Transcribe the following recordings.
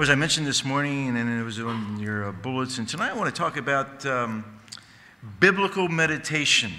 As I mentioned this morning, and it was on your uh, bullets, and tonight I want to talk about um, biblical meditation.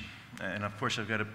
And of course, I've got to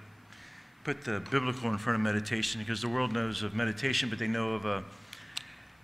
put the biblical in front of meditation because the world knows of meditation, but they know of, a,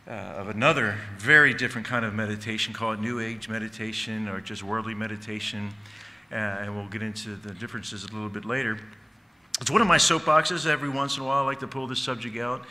uh, of another very different kind of meditation called New Age meditation or just worldly meditation. Uh, and we'll get into the differences a little bit later. It's one of my soapboxes. Every once in a while, I like to pull this subject out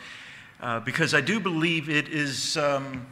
uh, because I do believe it is um,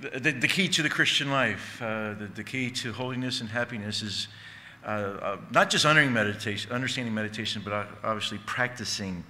the, the, key to the Christian life. Uh, the, the, key to holiness and happiness is uh, uh not just meditation, understanding meditation, but obviously practicing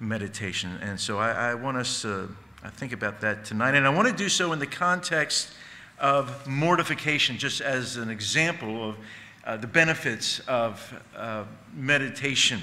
meditation. And so I, I want us to think about that tonight. And I want to do so in the context of mortification, just as an example of uh, the benefits of uh, meditation.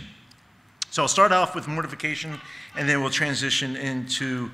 So I'll start off with mortification and then we'll transition into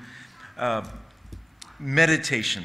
uh, meditation.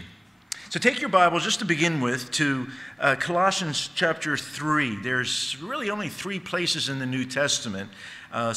So take your Bible just to begin with to uh, Colossians chapter 3. There's really only three places in the New Testament, uh,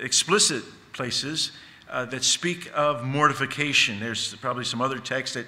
explicit places, uh, that speak of mortification. There's probably some other text that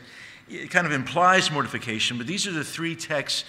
kind of implies mortification, but these are the three texts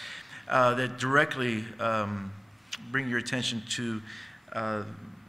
uh, that directly um, bring your attention to uh,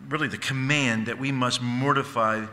really the command that we must mortify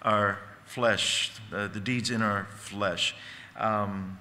our flesh, uh, the deeds in our flesh. Um,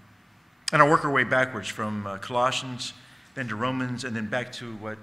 and I'll work our way backwards from uh, Colossians, then to Romans, and then back to what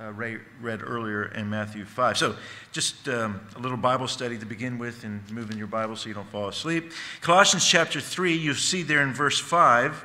uh, Ray read earlier in Matthew 5. So, just um, a little Bible study to begin with and move in your Bible so you don't fall asleep. Colossians chapter 3, you see there in verse 5,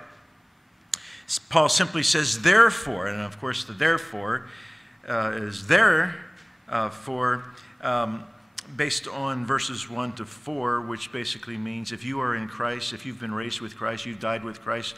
Paul simply says, therefore, and of course, the therefore uh, is there uh, for um, based on verses 1 to 4, which basically means if you are in Christ, if you've been raised with Christ, you've died with Christ,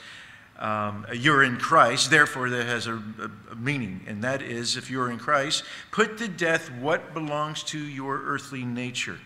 um, you're in Christ, therefore that has a, a, meaning, and that is if you're in Christ, put to death what belongs to your earthly nature.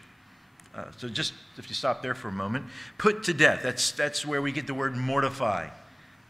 Uh, so just if you stop there for a moment, put to death. That's, that's where we get the word mortify.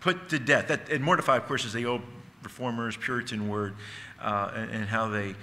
Put to death. That, and mortify, of course, is the old reformers, Puritan word, uh, and, and how they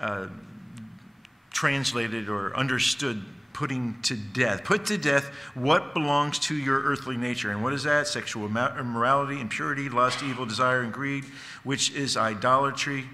uh, translated or understood putting to death. Put to death what belongs to your earthly nature. And what is that? Sexual immorality, impurity, lust, evil, desire, and greed, which is idolatry.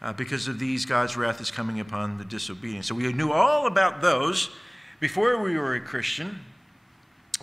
Uh, because of these, God's wrath is coming upon the disobedient. So we knew all about those before we were a Christian.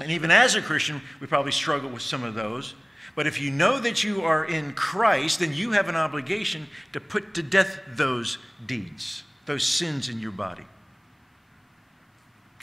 And even as a Christian, we probably struggle with some of those. But if you know that you are in Christ, then you have an obligation to put to death those deeds, those sins in your body.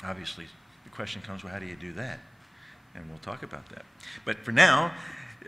Obviously, the question comes well, how do you do that? And we'll talk about that. But for now,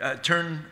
uh, turn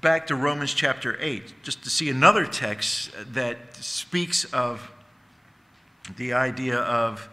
back to Romans chapter 8, just to see another text that speaks of the idea of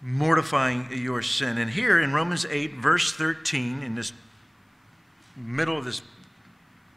mortifying your sin. And here in Romans 8, verse 13, in this middle of this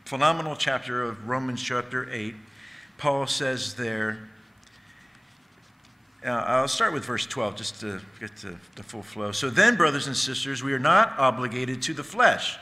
phenomenal chapter of Romans chapter 8, Paul says there, uh, I'll start with verse 12 just to get to the full flow. So then, brothers and sisters, we are not obligated to the flesh.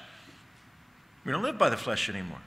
We don't live by the flesh anymore.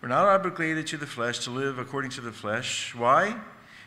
We're not obligated to the flesh to live according to the flesh. Why?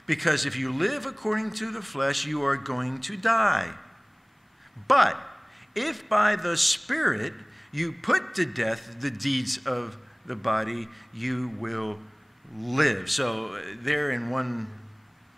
Because if you live according to the flesh, you are going to die. But if by the Spirit you put to death the deeds of the body, you will live. So, there in one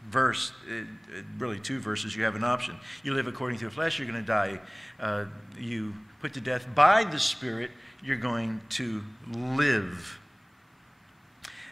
verse, it, it, really two verses, you have an option. You live according to the flesh, you're going to die. Uh, you put to death by the Spirit, you're going to live.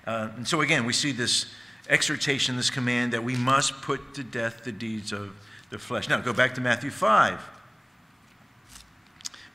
Uh, and so, again, we see this exhortation, this command that we must put to death the deeds of the flesh. Now, go back to Matthew 5.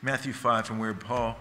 Matthew 5, from where Paul,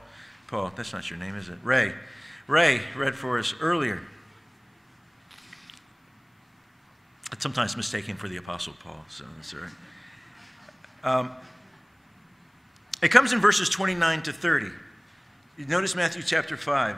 Paul, that's not your name, is it? Ray. Ray read for us earlier. It's sometimes mistaken for the Apostle Paul, so that's all right. Um, it comes in verses 29 to 30. You notice Matthew chapter 5.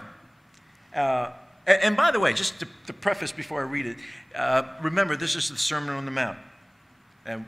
Uh, and, and, by the way, just to, to, preface before I read it, uh, remember this is the Sermon on the Mount. And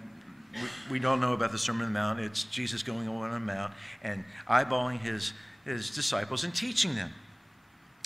we, we all know about the Sermon on the Mount. It's Jesus going on a mount and eyeballing his, his disciples and teaching them.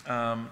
Um,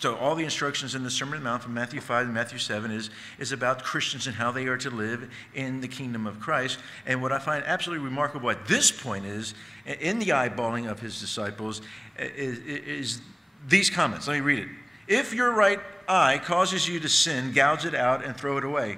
So, all the instructions in the Sermon on the Mount from Matthew 5 and Matthew 7 is, is about Christians and how they are to live in the kingdom of Christ. And what I find absolutely remarkable at this point is, in the eyeballing of his disciples, is, is these comments. Let me read it. If your right eye causes you to sin, gouge it out and throw it away.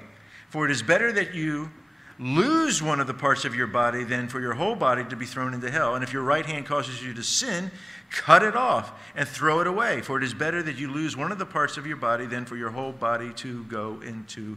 For it is better that you lose one of the parts of your body than for your whole body to be thrown into hell. And if your right hand causes you to sin, cut it off and throw it away. For it is better that you lose one of the parts of your body than for your whole body to go into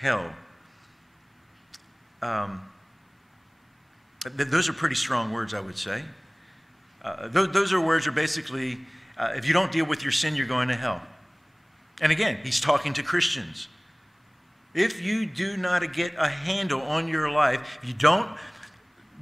hell. Um, th- those are pretty strong words, I would say. Uh, th- those are words are basically uh, if you don't deal with your sin, you're going to hell. And again, he's talking to Christians. If you do not get a handle on your life, if you don't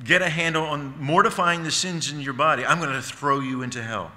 get a handle on mortifying the sins in your body, I'm going to throw you into hell.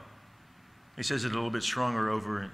He says it a little bit stronger over in,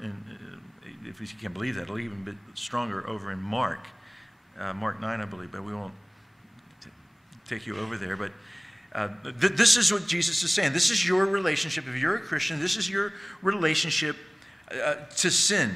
uh, if you can't believe that, a little even bit stronger over in Mark, uh, Mark 9, I believe, but we won't t- take you over there. But uh, th- this is what Jesus is saying. This is your relationship. If you're a Christian, this is your relationship uh, to sin.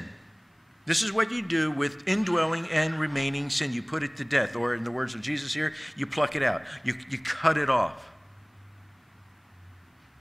This is what you do with indwelling and remaining sin. You put it to death, or in the words of Jesus here, you pluck it out, you, you cut it off.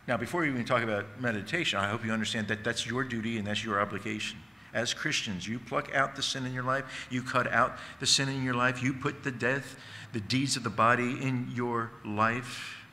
Now, before we even talk about meditation, I hope you understand that that's your duty and that's your obligation. As Christians, you pluck out the sin in your life, you cut out the sin in your life, you put the death, the deeds of the body in your life.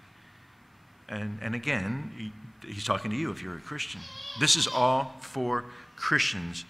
And, and again, he's talking to you if you're a Christian. This is all for Christians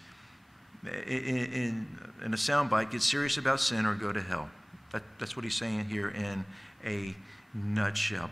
in, in, a soundbite, get serious about sin or go to hell. That, that's what he's saying here in a nutshell.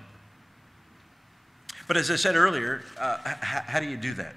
But as I said earlier, uh, how, how do you do that?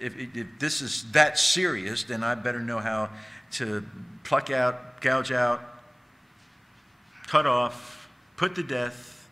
If, if, this is that serious, then I better know how to pluck out, gouge out, cut off, put to death.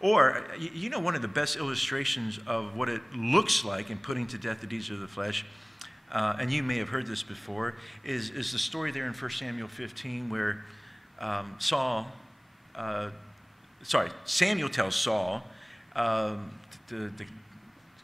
Or, you know, one of the best illustrations of what it looks like in putting to death the deeds of the flesh uh, and you may have heard this before, is, is the story there in 1 Samuel 15 where um, Saul, uh, sorry, Samuel tells Saul um, to, to,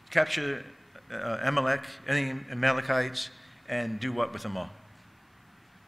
capture uh, Amalek, any Amalekites, and do what with them all?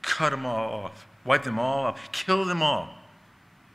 Cut them all off, wipe them all off, kill them all.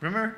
Remember?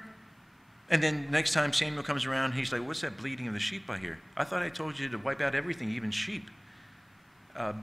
And then next time Samuel comes around, he's like, What's that bleeding of the sheep I hear? I thought I told you to wipe out everything, even sheep. Uh,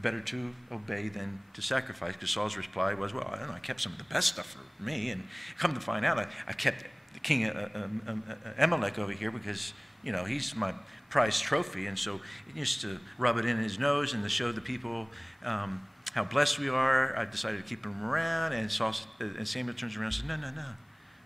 better to obey than to sacrifice. Because Saul's reply was, Well, I don't know, I kept some of the best stuff for me. And come to find out, I, I kept the king uh, um, um, uh, Amalek over here because, you know, he's my prized trophy. And so he used to rub it in his nose and to show the people um, how blessed we are. I decided to keep him around. And, Saul, uh, and Samuel turns around and says, No, no, no.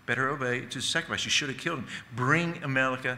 Better obey to sacrifice. You should have killed him. Bring Amalek, uh,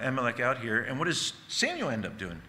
Amalek out here. And what does Samuel end up doing?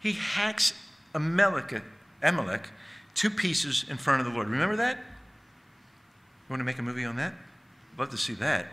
He hacks Amalek, Amalek two pieces in front of the Lord. Remember that? You want to make a movie on that? Love to see that.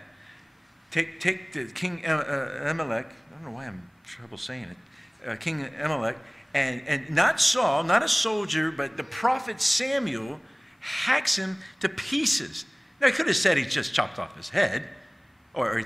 Take, take the King uh, Amalek, I don't know why I'm trouble saying it, uh, King Amalek, and, and not Saul, not a soldier, but the prophet Samuel hacks him to pieces. Now, he could have said he just chopped off his head, or,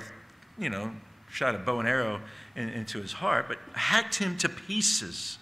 you know, shot a bow and arrow in, into his heart, but hacked him to pieces.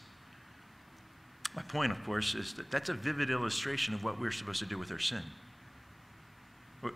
My point, of course, is that that's a vivid illustration of what we're supposed to do with our sin.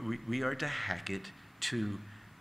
We, we are to hack it to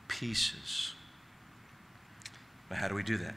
pieces. But how do we do that?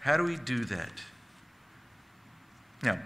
How do we do that? Now,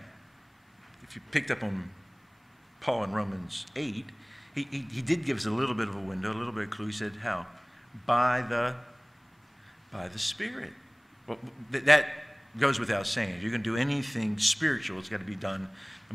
if you picked up on Paul in Romans 8, he, he, he did give us a little bit of a window, a little bit of clue. He said, How? By the, by the Spirit. Well, that goes without saying. If you're going to do anything spiritual, it's got to be done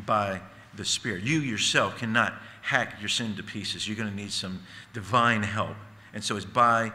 by the Spirit. You yourself cannot hack your sin to pieces. You're going to need some divine help. And so it's by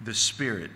the Spirit.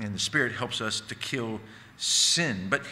And the Spirit helps us to kill sin. But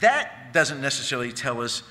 that doesn't necessarily tell us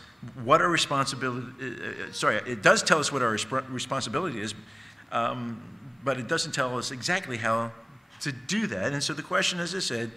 what our responsibility uh, uh sorry it does tell us what our resp- responsibility is um, but it doesn't tell us exactly how to do that and so the question as i said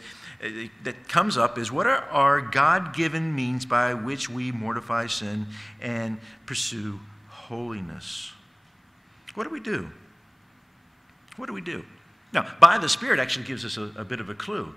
that comes up is what are our God given means by which we mortify sin and pursue holiness? What do we do? What do we do? Now, by the Spirit actually gives us a, a bit of a clue.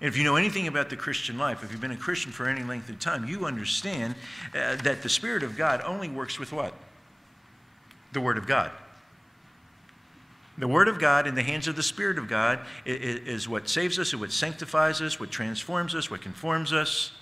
If you know anything about the Christian life, if you've been a Christian for any length of time, you understand uh, that the Spirit of God only works with what? The Word of God. The Word of God in the hands of the Spirit of God is what saves us, and what sanctifies us, what transforms us, what conforms us.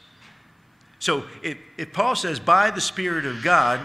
So if, if Paul says, by the Spirit of God,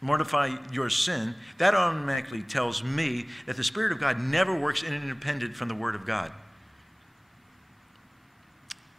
mortify your sin, that automatically tells me that the Spirit of God never works independent from the Word of God.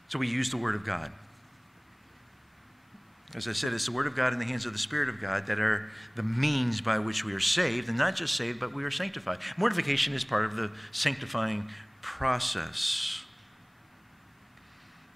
So we use the Word of God. As I said, it's the Word of God in the hands of the Spirit of God that are the means by which we are saved, and not just saved, but we are sanctified. Mortification is part of the sanctifying process.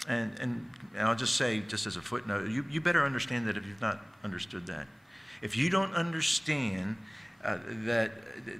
And, and, I'll just say, just as a footnote, you, you better understand that if you've not understood that. If you don't understand uh, that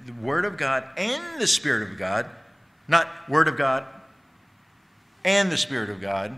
the Word of God and the Spirit of God, not Word of God and the Spirit of God,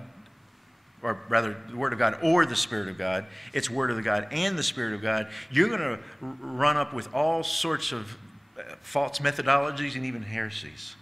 or rather, the Word of God or the Spirit of God, it's Word of God and the Spirit of God, you're going to run up with all sorts of uh, false methodologies and even heresies.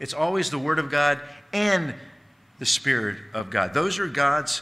It's always the Word of God and the Spirit of God. Those are God's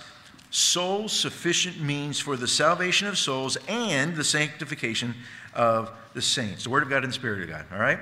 sole sufficient means for the salvation of souls and the sanctification of the saints. The Word of God and the Spirit of God, all right?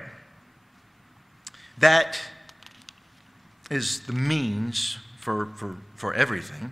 That is the means for, for, for everything.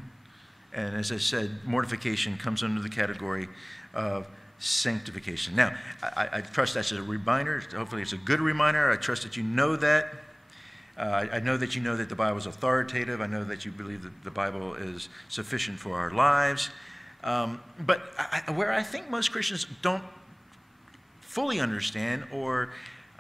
And as I said, mortification comes under the category of sanctification. Now, I, I trust that's a reminder. Hopefully, it's a good reminder. I trust that you know that. Uh, I, I, know that you know that the Bible is authoritative. I know that you believe that the Bible is sufficient for our lives. Um, but I, where I think most Christians don't fully understand, or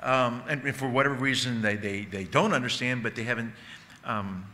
um, and for whatever reason they, they, they don't understand, but they haven't um,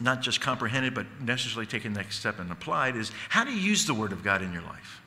not just comprehended, but necessarily taken the next step and applied, is how to use the Word of God in your life.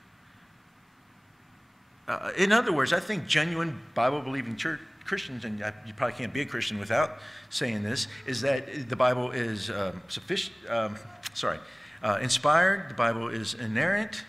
Uh, in other words, I think genuine Bible believing church Christians, and you probably can't be a Christian without saying this, is that the Bible is um, sufficient, um, sorry, uh, inspired, the Bible is inerrant.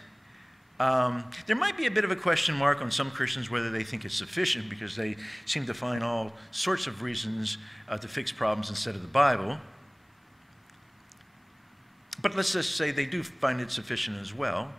Um, there might be a bit of a question mark on some Christians whether they think it's sufficient because they seem to find all sorts of reasons uh, to fix problems instead of the Bible. But let's just say they do find it sufficient as well.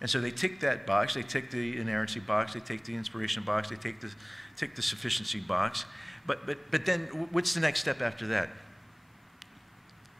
And so they tick that box, they tick the inerrancy box, they take the inspiration box, they take the, tick the sufficiency box. But, but, but then what's the next step after that?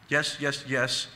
Yes, yes, yes.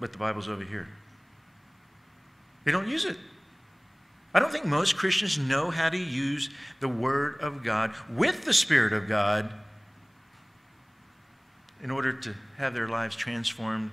But the Bible's over here. They don't use it. I don't think most Christians know how to use the Word of God with the Spirit of God in order to have their lives transformed,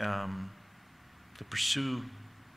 um, to pursue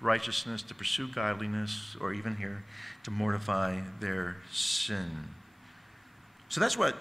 righteousness, to pursue godliness, or even here, to mortify their sin. So that's what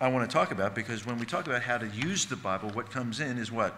I want to talk about because when we talk about how to use the Bible, what comes in is what?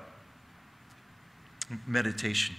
Meditation.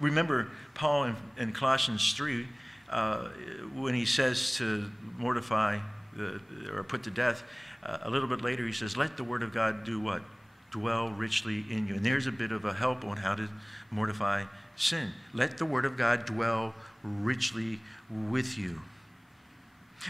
Remember Paul in, in Colossians 3 uh, when he says to mortify the, or put to death, a little bit later he says, Let the word of God do what? Dwell richly in you. And there's a bit of a help on how to mortify sin. Let the word of God dwell richly with you.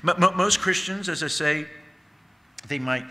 Most Christians, as I say, they might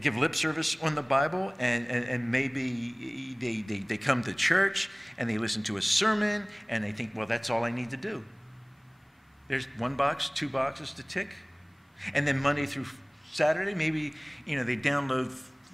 give lip service on the Bible, and, and, and, maybe they, they, they come to church and they listen to a sermon and they think, well, that's all I need to do. There's one box, two boxes to tick. And then Monday through Saturday, maybe you know, they download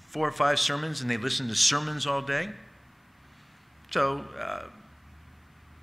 four or five sermons and they listen to sermons all day. So uh,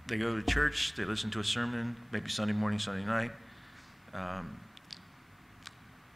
they go to church, they listen to a sermon, maybe Sunday morning, Sunday night. Um,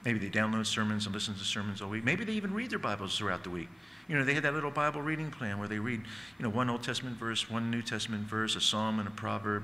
maybe they download sermons and listen to sermons all week. Maybe they even read their Bibles throughout the week. You know, they had that little Bible reading plan where they read, you know, one Old Testament verse, one New Testament verse, a psalm and a proverb.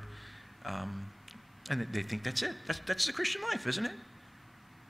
Um, and they think that's it. That's, that's the Christian life, isn't it?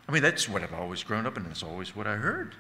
I mean, that's what I've always grown up in, and that's always what I heard.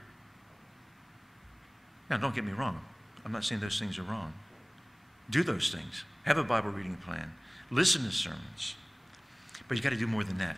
Now, don't get me wrong. I'm not saying those things are wrong. Do those things. Have a Bible reading plan. Listen to sermons. But you got to do more than that.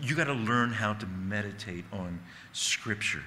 You got to learn how to meditate on Scripture.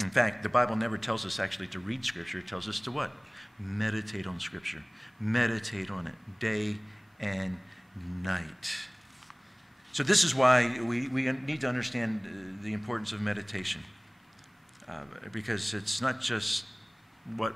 In fact, the Bible never tells us actually to read Scripture. It tells us to what? Meditate on Scripture. Meditate on it day and night. So, this is why we, we need to understand the importance of meditation. Uh, because it's not just what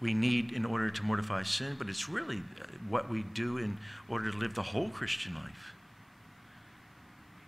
we need in order to mortify sin, but it's really uh, what we do in order to live the whole Christian life.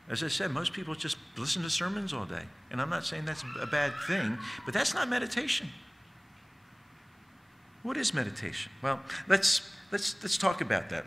As I said, most people just listen to sermons all day. And I'm not saying that's a bad thing, but that's not meditation. What is meditation? Well, let's, let's, let's talk about that.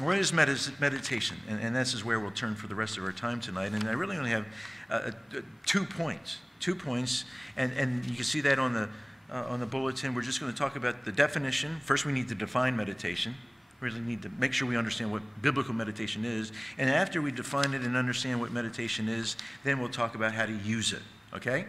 What is meditation? And, and, this is where we'll turn for the rest of our time tonight. And I really only have uh, uh, two points. Two points. And, and you can see that on the, uh, on the bulletin. We're just going to talk about the definition. First, we need to define meditation. We really need to make sure we understand what biblical meditation is. And after we define it and understand what meditation is, then we'll talk about how to use it. Okay?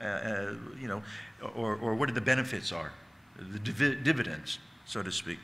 Uh, uh, you know, or, or what are the benefits are, the div- dividends, so to speak.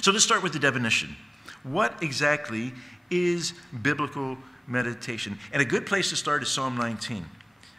So let's start with the definition. What exactly is biblical meditation? And a good place to start is Psalm 19.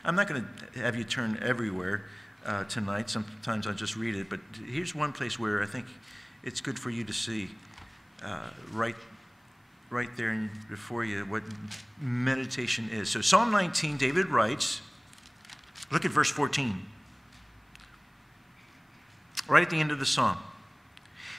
I'm not going to have you turn everywhere uh, tonight. Sometimes I just read it, but here's one place where I think it's good for you to see uh, right, right there before you what meditation is. So, Psalm 19, David writes, look at verse 14. Right at the end of the psalm.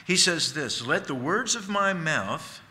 He says this Let the words of my mouth,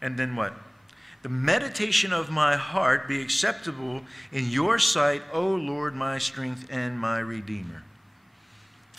and then what? The meditation of my heart be acceptable in your sight, O Lord, my strength and my redeemer.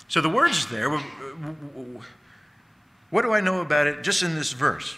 So the words there, what do I know about it just in this verse?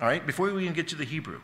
All right, before we even get to the Hebrew.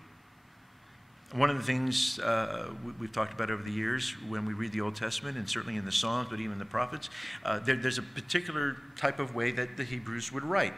One of the things uh, we've talked about over the years when we read the Old Testament, and certainly in the Psalms, but even the prophets, uh, there, there's a particular type of way that the Hebrews would write.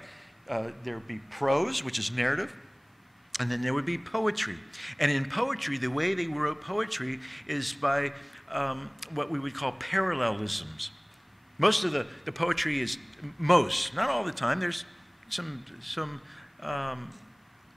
Uh, there would be prose, which is narrative, and then there would be poetry. And in poetry, the way they wrote poetry is by um, what we would call parallelisms. Most of the, the poetry is, most, not all the time, there's some, some um,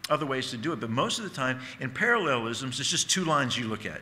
other ways to do it, but most of the time in parallelisms, it's just two lines you look at.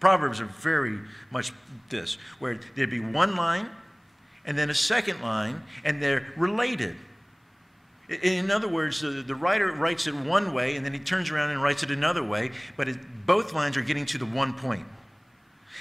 Proverbs are very much this, where there'd be one line and then a second line, and they're related. In other words, the, the writer writes it one way and then he turns around and writes it another way, but it, both lines are getting to the one point.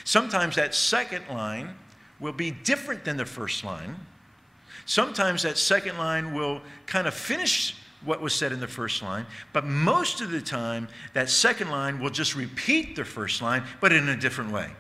Sometimes that second line will be different than the first line. Sometimes that second line will kind of finish what was said in the first line, but most of the time, that second line will just repeat the first line, but in a different way.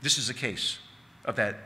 This is a case of that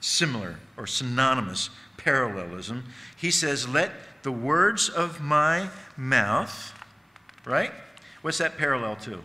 similar or synonymous parallelism. He says, Let the words of my mouth, right? What's that parallel to?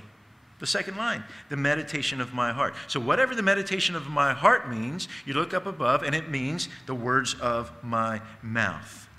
The second line, the meditation of my heart. So, whatever the meditation of my heart means, you look up above and it means the words of my mouth.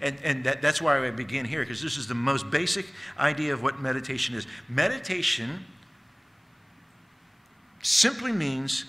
And, and that, that's why I begin here, because this is the most basic idea of what meditation is. Meditation simply means,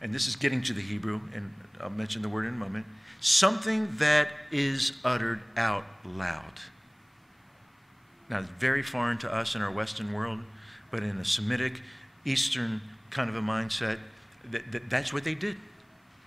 and this is getting to the Hebrew, and I'll mention the word in a moment, something that is uttered out loud. Now, it's very foreign to us in our Western world, but in a Semitic, Eastern kind of a mindset, that, that, that's what they did.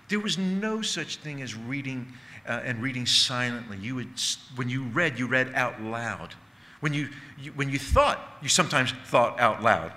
There was no such thing as reading uh, and reading silently. You would, when you read, you read out loud. When you, you, when you thought, you sometimes thought out loud,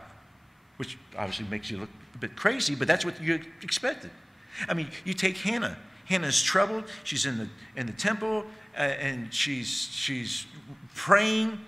which obviously makes you look a bit crazy, but that's what you expected. I mean, you take Hannah. Hannah's troubled. She's in the, in the temple, uh, and she's, she's praying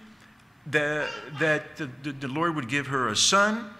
that, that the, the, the Lord would give her a son.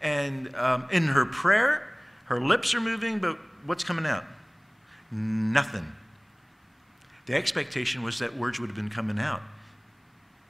And um, in her prayer, her lips are moving, but what's coming out? Nothing. The expectation was that words would have been coming out.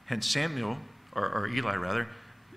Hence, Samuel, or, or Eli rather,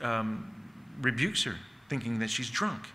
um, rebukes her, thinking that she's drunk.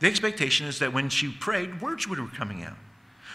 The expectation is that when she prayed, words would have been coming out.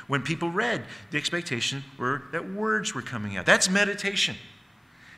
When people read, the expectation were that words were coming out. That's meditation.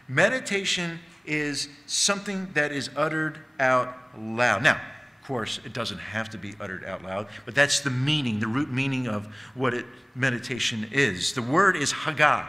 Meditation is something that is uttered out loud. Now, of course, it doesn't have to be uttered out loud, but that's the meaning, the root meaning of what it, meditation is. The word is haggah.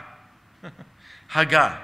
haggah.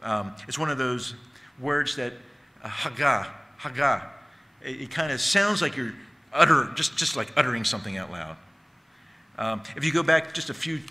Um, it's one of those words that uh, haggah. It, it kind of sounds like you're utter, just, just like uttering something out loud. Um, if you go back just a few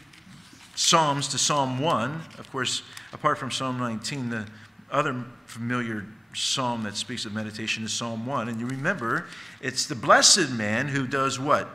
Psalms to Psalm 1. Of course, apart from Psalm 19, the other familiar psalm that speaks of meditation is Psalm 1. And you remember, it's the blessed man who does what?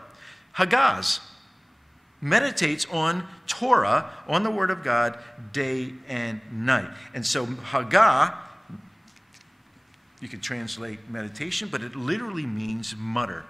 Hagaz. Meditates on Torah, on the Word of God, day and night. And so, Hagah, you can translate meditation, but it literally means mutter,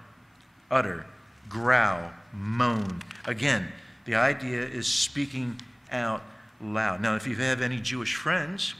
utter, growl, moan. Again, the idea is speaking out loud. Now, if you have any Jewish friends,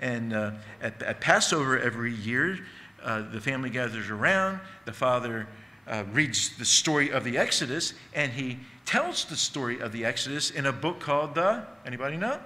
and uh, at, at, Passover every year, uh, the family gathers around, the father uh, reads the story of the Exodus, and he tells the story of the Exodus in a book called the, anybody know?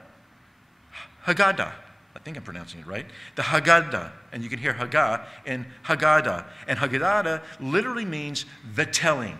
Haggadah. I think I'm pronouncing it right. The Haggadah. And you can hear Haggah in Haggadah. And Haggadah literally means the telling.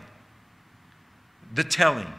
The telling.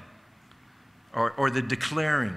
Or, or the declaring.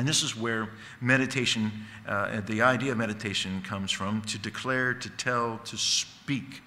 And this is where meditation, uh, the idea of meditation comes from to declare, to tell, to speak.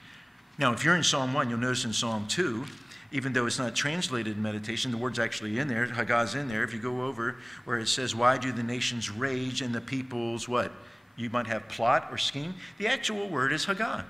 Now, if you're in Psalm 1, you'll notice in Psalm 2, even though it's not translated meditation, the word's actually in there, Haggah's in there. If you go over where it says, Why do the nations rage and the peoples what? You might have plot or scheme. The actual word is Haggah.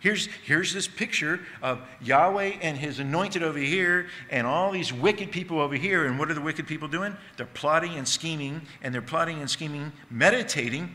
Here's, here's this picture of Yahweh and his anointed over here, and all these wicked people over here. And what are the wicked people doing? They're plotting and scheming, and they're plotting and scheming, meditating,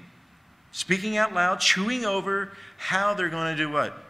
speaking out loud, chewing over how they're going to do what?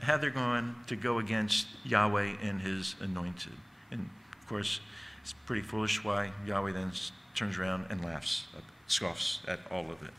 how they're going to go against Yahweh and his anointed. And of course, it's pretty foolish why Yahweh then turns around and laughs, scoffs at all of it.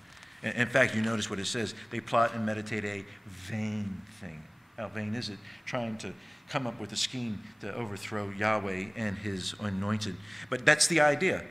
In fact, you notice what it says they plot and meditate a vain thing. How vain is it? Trying to come up with a scheme to overthrow Yahweh and his anointed. But that's the idea.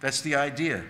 That's the idea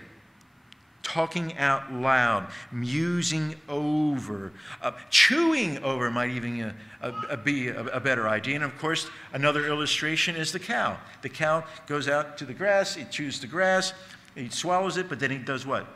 talking out loud, musing over, uh, chewing over might even uh, uh, be a, a, better idea. And of course, another illustration is the cow. The cow goes out to the grass, it chews the grass, it swallows it, but then it does what?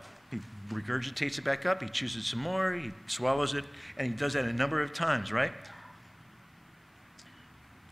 Regurgitates it back up, he chews it some more, he swallows it, and he does that a number of times, right?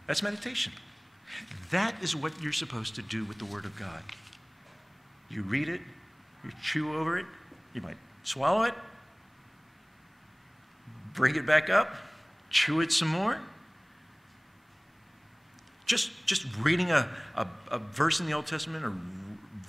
That's meditation. That is what you're supposed to do with the Word of God. You read it, you chew over it, you might swallow it, bring it back up, chew it some more. Just, just reading a, a, a verse in the Old Testament or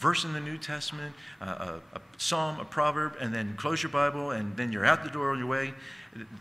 verse in the New Testament, a, a, psalm, a proverb, and then close your Bible, and then you're out the door on your way.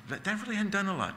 That, that really hadn't done a lot.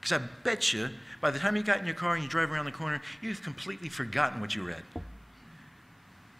Because I bet you, by the time you got in your car and you drive around the corner, you've completely forgotten what you read.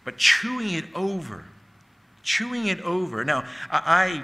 But chewing it over, chewing it over. Now, I, I,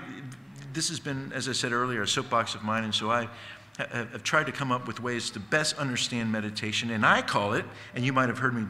this has been, as I said earlier, a soapbox of mine, and so I have tried to come up with ways to best understand meditation, and I call it, and you might have heard me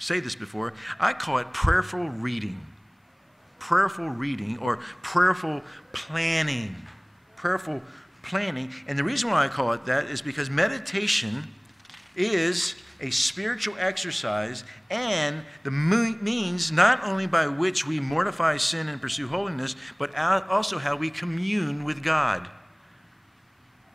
say this before, I call it prayerful reading. Prayerful reading or prayerful planning. Prayerful planning. And the reason why I call it that is because meditation is a spiritual exercise and the means not only by which we mortify sin and pursue holiness, but also how we commune with God.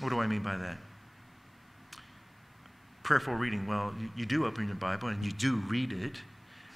What do I mean by that? Prayerful reading. Well, you, you do open your Bible and you do read it,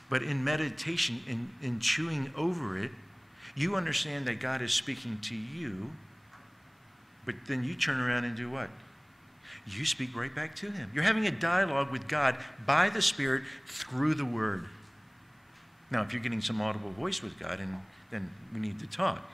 but in meditation, in, in chewing over it, you understand that God is speaking to you, but then you turn around and do what? you speak right back to him. You're having a dialogue with God by the Spirit through the Word. Now, if you're getting some audible voice with God, and then we need to talk.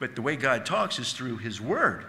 But the way God talks is through His Word,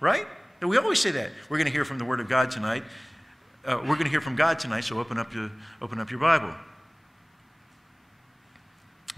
right? And we always say that. We're going to hear from the Word of God tonight. Uh, we're going to hear from God tonight, so open up, your, open up your Bible.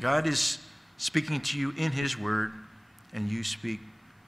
God is speaking to you in His Word, and you speak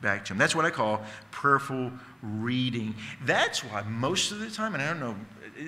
back to Him. That's what I call prayerful reading. That's why most of the time, and I don't know,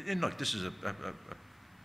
and look, this is a, a, a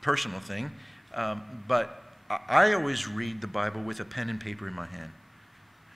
personal thing, um, but I always read the Bible with a pen and paper in my hand.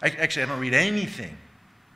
I, actually, I don't read anything,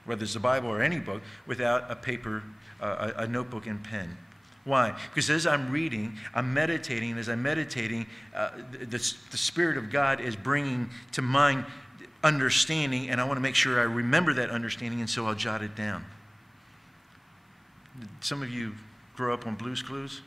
whether it's the Bible or any book, without a paper, uh, a, a notebook and pen. Why? Because as I'm reading, I'm meditating. And as I'm meditating, uh, the, the Spirit of God is bringing to mind understanding, and I want to make sure I remember that understanding, and so I'll jot it down. Some of you grow up on Blue's Clues?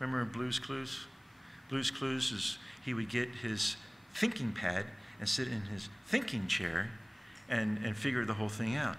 Remember Blue's Clues? Blue's Clues is he would get his thinking pad and sit in his thinking chair and, and figure the whole thing out.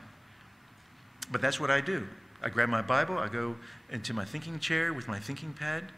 But that's what I do. I grab my Bible, I go into my thinking chair with my thinking pad,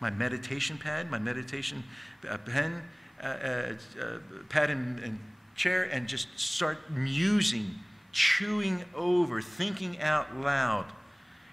my meditation pad, my meditation uh, pen, uh, uh, uh, pad and, and chair, and just start musing, chewing over, thinking out loud.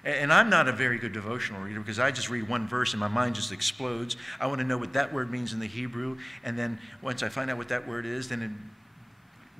And I'm not a very good devotional reader because I just read one verse and my mind just explodes. I want to know what that word means in the Hebrew. And then once I find out what that word is, then it,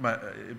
my, it,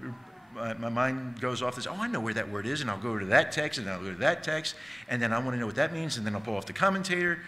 my, my, mind goes off this, oh, I know where that word is. And I'll go to that text and I'll go to that text. And then I want to know what that means. And then I'll pull off the commentator,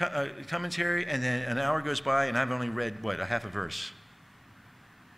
uh, commentary. And then an hour goes by and I've only read, what, a half a verse.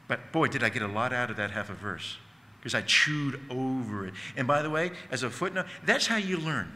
But boy, did I get a lot out of that half a verse because I chewed over it. And by the way, as a footnote, that's how you learn.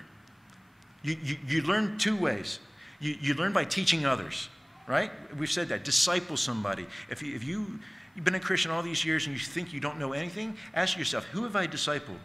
You, you, you learn two ways. You, you learn by teaching others, right? We've said that. Disciple somebody. If, you, if you, you've been a Christian all these years and you think you don't know anything, ask yourself, who have I discipled?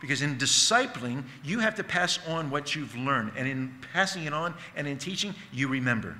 Because in discipling, you have to pass on what you've learned. And in passing it on and in teaching, you remember.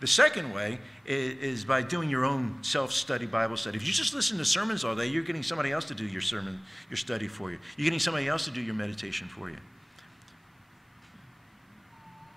The second way is, by doing your own self study Bible study. If you just listen to sermons all day, you're getting somebody else to do your sermon, your study for you. You're getting somebody else to do your meditation for you.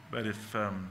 But if um,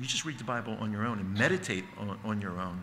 you just read the Bible on your own and meditate on, on your own,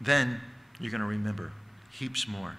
then you're going to remember heaps more.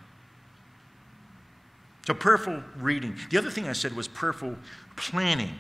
So, prayerful reading. The other thing I said was prayerful planning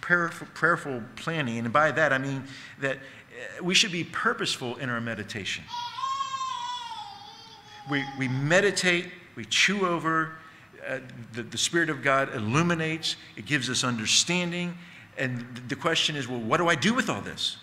prayerful, prayerful planning. And by that, I mean that uh, we should be purposeful in our meditation. We, we meditate, we chew over, uh, the, the Spirit of God illuminates, it gives us understanding. And the question is, well, what do I do with all this?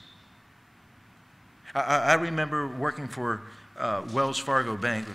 I, I remember working for uh, Wells Fargo Bank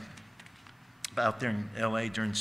out there in LA during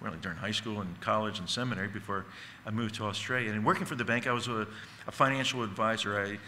really during high school and college and seminary before I moved to Australia. And working for the bank, I was a, a financial advisor.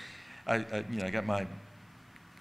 I, I, I, you know, I got my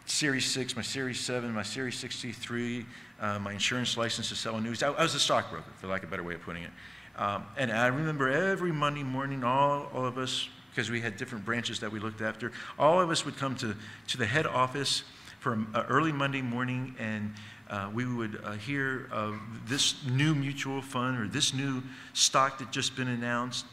Series 6, my Series 7, my Series 63, uh, my insurance license to sell annuities. I, I was a stockbroker, for lack of a better way of putting it. Um, and I remember every Monday morning, all, all of us, because we had different branches that we looked after, all of us would come to, to the head office from an early Monday morning and uh, we would uh, hear of this new mutual fund or this new stock that just been announced,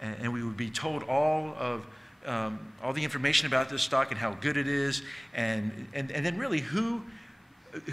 and, and we would be told all of um, all the information about this stock and how good it is, and, and, and then really who,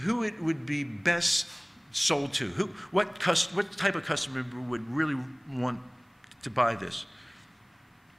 who it would be best sold to. Who, what, cust- what type of customer would really want to buy this?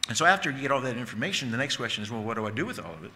And so after you get all that information, the next question is, well, what do I do with all of it?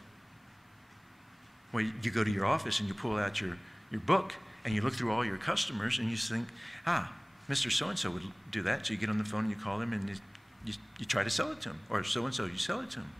Well, you go to your office and you pull out your your book and you look through all your customers and you think, ah, Mr. So and so would do that. So you get on the phone and you call him and you, you, you try to sell it to him. Or so and so, you sell it to him.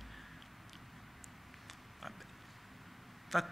Not,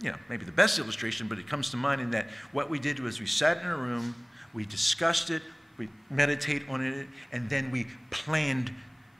you know, maybe the best illustration, but it comes to mind in that what we did was we sat in a room, we discussed it, we meditate on it, and then we planned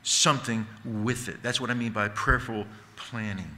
something with it. That's what I mean by prayerful planning.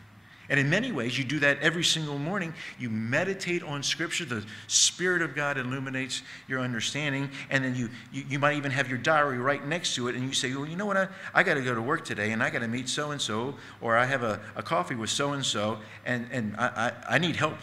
And in many ways, you do that every single morning. You meditate on Scripture. The Spirit of God illuminates your understanding. And then you, you, you might even have your diary right next to it. And you say, well, you know what? I, I got to go to work today and I got to meet so and so, or I have a, a coffee with so and so, and, I, I, I need help.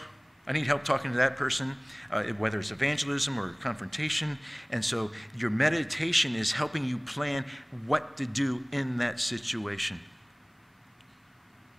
I need help talking to that person, uh, whether it's evangelism or confrontation. And so your meditation is helping you plan what to do in that situation.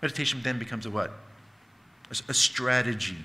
Meditation then becomes a what? A, a strategy.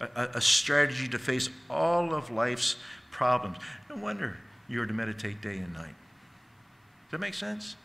A, a strategy to face all of life's problems. No wonder you're to meditate day and night. Does that make sense?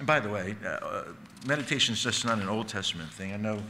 And by the way, uh, meditation is just not an Old Testament thing. I know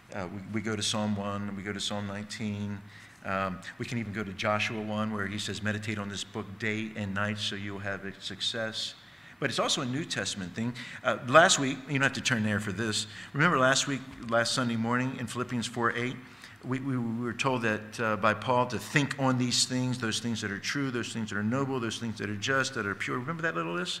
uh, we, we, go to Psalm 1, we go to Psalm 19. Um, we can even go to Joshua 1, where he says, Meditate on this book day and night so you'll have success but it's also a New Testament thing. Uh, last week, you don't have to turn there for this. Remember last week, last Sunday morning in Philippians 4 8? We, we, we were told that uh, by Paul to think on these things, those things that are true, those things that are noble, those things that are just, that are pure. Remember that little list?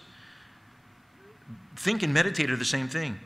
Think and meditate are the same thing.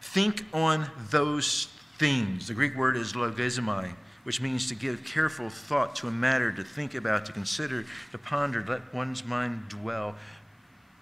Think on those things. The Greek word is logizomai, which means to give careful thought to a matter, to think about, to consider, to ponder, let one's mind dwell.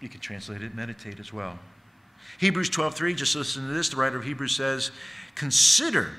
You can translate it meditate as well. Hebrews 12:3, just listen to this. The writer of Hebrews says, "Consider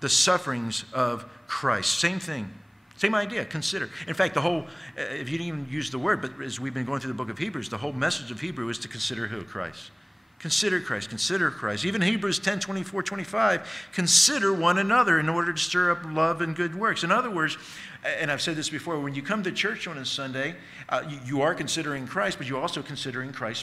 the sufferings of Christ." Same thing. Same idea, consider. In fact, the whole, uh, if you didn't even use the word, but as we've been going through the book of Hebrews, the whole message of Hebrew is to consider who? Christ. Consider Christ, consider Christ. Even Hebrews 10 24, 25, consider one another in order to stir up love and good works. In other words, and I've said this before, when you come to church on a Sunday, uh, you, you are considering Christ, but you're also considering Christ's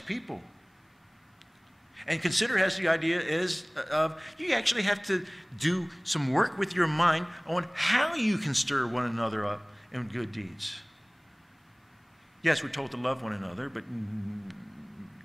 people. And consider has the idea is of you actually have to do some work with your mind on how you can stir one another up in good deeds. Yes, we're told to love one another, but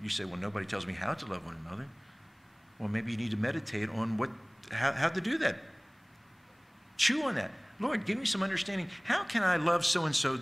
you say, well, nobody tells me how to love one another. Well, maybe you need to meditate on what, how, how to do that. Chew on that. Lord, give me some understanding. How can I love so and so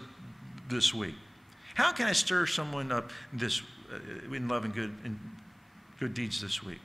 this week? How can I stir someone up this uh, in love and good and good deeds this week?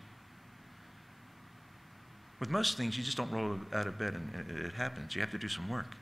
With most things, you just don't roll out of bed and it happens. You have to do some work.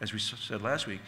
As we said last week,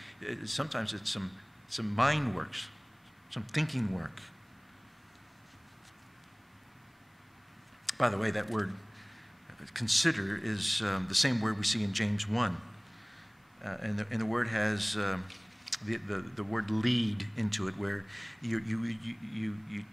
sometimes it's some, some mind works, some thinking work. By the way, that word consider is um, the same word we see in James 1. Uh, and, the, and, the, word has um, the, the, the, word lead into it, where you, you, you, you, you,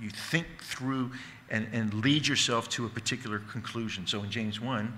you think through and, and lead yourself to a particular conclusion. So in James 1,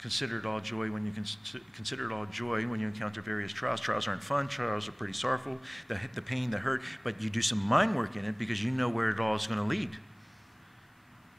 consider it all joy when you consider it all joy when you encounter various trials. Trials aren't fun. Trials are pretty sorrowful. The, the pain, the hurt, but you do some mind work in it because you know where it all is going to lead.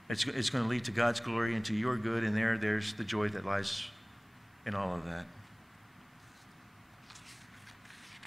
It's, it's going to lead to God's glory and to your good, and there, there's the joy that lies in all of that.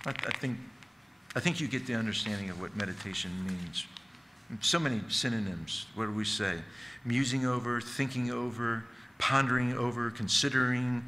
I, I think, I think you get the understanding of what meditation means. So many synonyms. What do we say? Musing over, thinking over, pondering over, considering,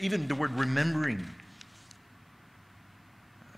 even the word remembering.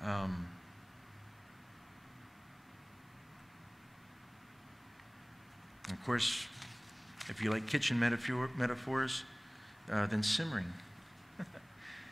Um, of course, if you like kitchen metaphor, metaphors, uh, then simmering.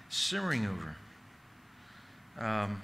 simmering over. Um,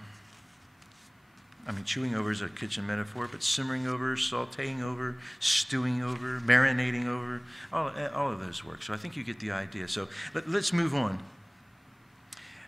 I mean, chewing over is a kitchen metaphor, but simmering over, sauteing over, stewing over, marinating over, all, all of those work. So I think you get the idea. So let, us move on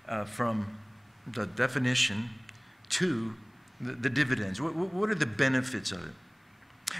uh, from the definition to the, the dividends. What, what are the benefits of it?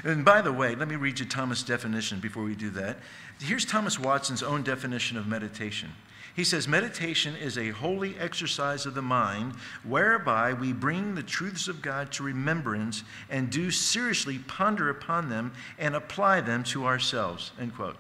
And by the way, let me read you Thomas' definition before we do that. Here's Thomas Watson's own definition of meditation. He says, Meditation is a holy exercise of the mind whereby we bring the truths of God to remembrance and do seriously ponder upon them and apply them to ourselves. End quote.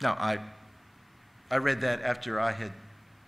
Now, I, I read that after I had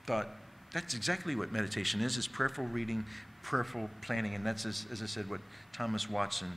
thought, that's exactly what meditation is. It's prayerful reading, prayerful planning, and that's, as, as I said, what Thomas Watson,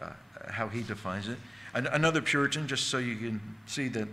uh, how he defines it. Another Puritan, just so you can see that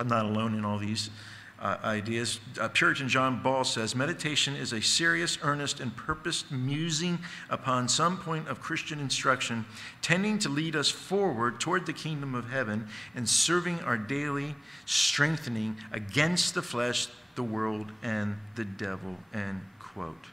I'm not alone in all these, uh, ideas. Uh, Puritan John Ball says meditation is a serious, earnest, and purposed musing upon some point of Christian instruction, tending to lead us forward toward the kingdom of heaven and serving our daily strengthening against the flesh, the world, and the devil. End quote.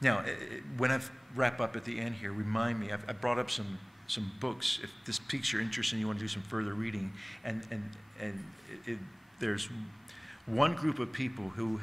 Now, uh, when I wrap up at the end here, remind me, I've, I brought up some some books if this piques your interest and you want to do some further reading and and and it, there's one group of people who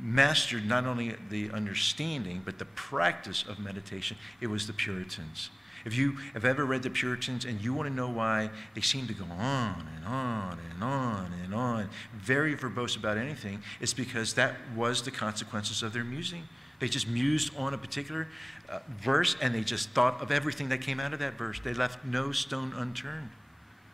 mastered not only the understanding but the practice of meditation. It was the puritans. If you have ever read the puritans and you want to know why they seem to go on and on and on and on very verbose about anything it's because that was the consequences of their musing. They just mused on a particular uh, verse and they just thought of everything that came out of that verse. They left no stone unturned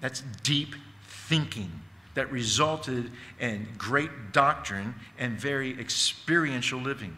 that's deep thinking that resulted in great doctrine and very experiential living.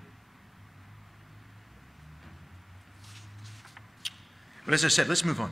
But as I said, let's move on.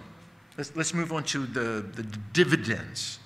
Let's, let's move on to the, the dividends.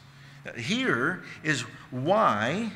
Here is why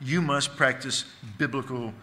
you must practice biblical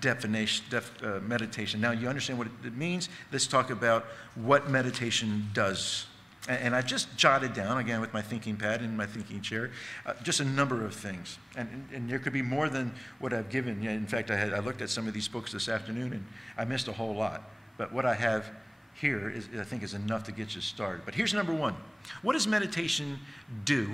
definition, def, uh, meditation. Now, you understand what it means? Let's talk about what meditation does And I just jotted down, again with my thinking pad and my thinking chair, uh, just a number of things. And, and, there could be more than what I've given. In fact, I, had, I looked at some of these books this afternoon and I missed a whole lot. But what I have here is, I think, is enough to get you started. But here's number one What does meditation do?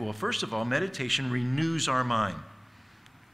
Well, first of all, meditation renews our mind,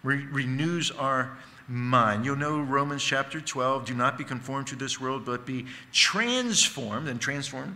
Re- renews our mind. You'll know Romans chapter 12 do not be conformed to this world, but be transformed. And transformed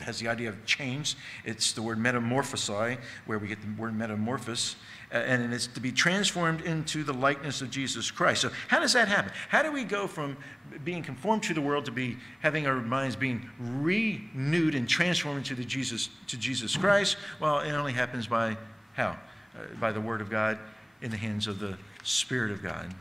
has the idea of change. It's the word metamorphosai, where we get the word metamorphosis, and it's to be transformed into the likeness of Jesus Christ. So, how does that happen? How do we go from being conformed to the world to be having our minds being renewed and transformed into the Jesus to Jesus Christ? Well, it only happens by how? Uh, by the Word of God in the hands of the Spirit of God,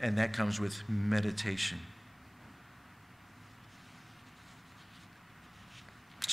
and that comes with meditation.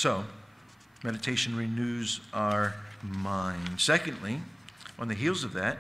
So, meditation renews our mind. Secondly, on the heels of that,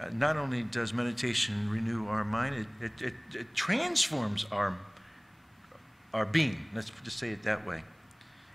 uh, not only does meditation renew our mind, it, it, it, it, transforms our, our being. Let's just say it that way.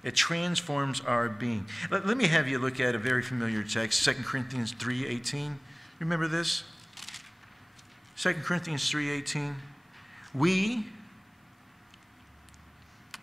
It transforms our being. Let, let me have you look at a very familiar text, 2 Corinthians 3.18. Remember this? 2 Corinthians 3.18. We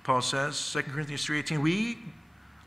Paul says, 2 Corinthians 3.18, we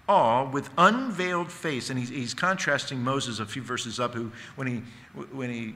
all with unveiled face, and he's, he's, contrasting Moses a few verses up, who, when he, when he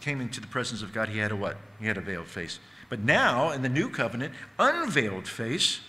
came into the presence of God, he had a what? He had a veiled face. But now, in the new covenant, unveiled face,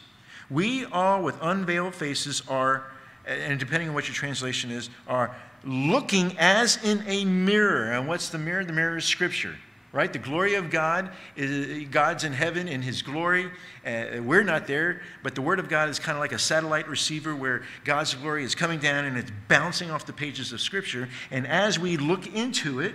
we all with unveiled faces are, and depending on what your translation is, are looking as in a mirror. And what's the mirror? The mirror is Scripture right? The glory of God, is, God's in heaven in his glory. Uh, we're not there, but the Word of God is kind of like a satellite receiver where God's glory is coming down and it's bouncing off the pages of Scripture. And as we look into it,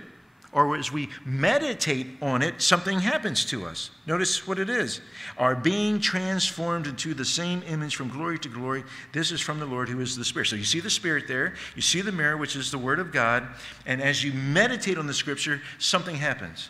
or as we meditate on it, something happens to us. Notice what it is. Our being transformed into the same image from glory to glory. This is from the Lord who is the Spirit. So you see the Spirit there, you see the mirror, which is the Word of God, and as you meditate on the Scripture, something happens.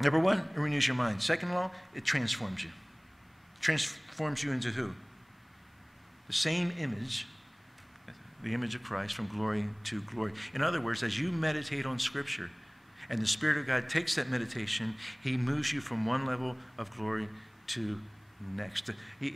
Number one, it renews your mind. Second law, it transforms you. Transforms you into who? The same image, the image of Christ from glory to glory. In other words, as you meditate on Scripture and the Spirit of God takes that meditation, He moves you from one level of glory to next.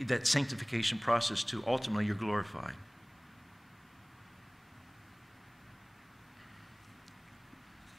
That sanctification process to ultimately you're glorified.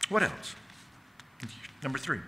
What else? Number three.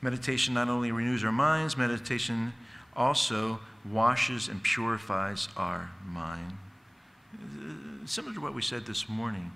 Meditation not only renews our minds, meditation also washes and purifies our mind. Similar to what we said this morning.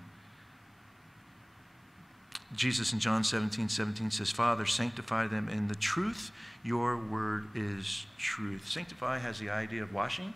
Jesus in John 17, 17 says, Father, sanctify them in the truth. Your word is truth. Sanctify has the idea of washing.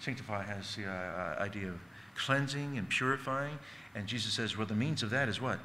Sanctify has the uh, idea of cleansing and purifying. And Jesus says, well, the means of that is what?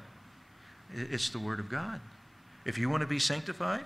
It's the word of God. If you want to be sanctified,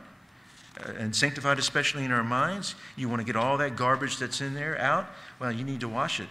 uh, and sanctified especially in our minds, you want to get all that garbage that's in there out, well, you need to wash it.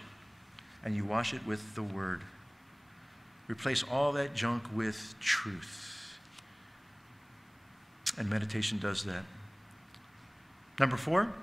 And you wash it with the Word. Replace all that junk with truth. And meditation does that. Number four,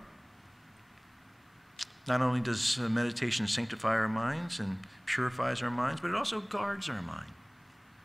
not only does uh, meditation sanctify our minds and purifies our minds, but it also guards our mind.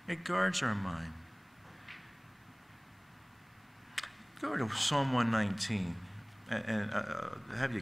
It guards our mind. Go to Psalm 119 and uh, uh, have you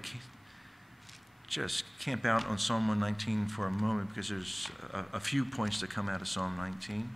just camp out on Psalm 119 for a moment because there's a, a few points that come out of Psalm 19.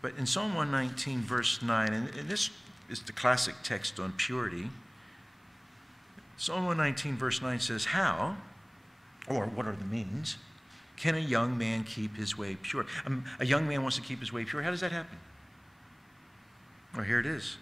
But in Psalm 119, verse 9, and, and this is the classic text on purity. Psalm 119, verse 9 says, How, or what are the means, can a young man keep his way pure? Um, a young man wants to keep his way pure. How does that happen? Well, here it is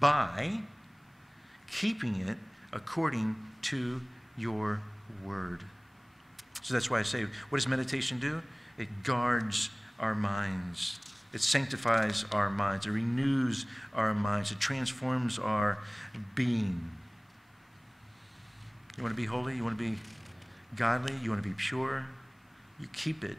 by keeping it according to your word. So that's why I say, what does meditation do? It guards our minds. It sanctifies our minds. It renews our minds. It transforms our being. You want to be holy? You want to be godly? You want to be pure? You keep it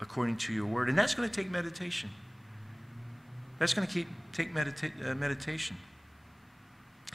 according to your word. And that's going to take meditation. That's going to keep, take medita- uh, meditation.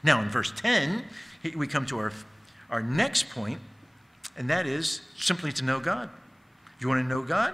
Now, in verse 10, we come to our, our next point, and that is simply to know God. You want to know God?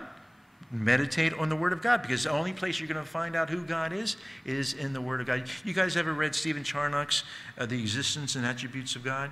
Meditate on the Word of God because the only place you're going to find out who God is is in the Word of God. You guys ever read Stephen Charnock's uh, The Existence and Attributes of God?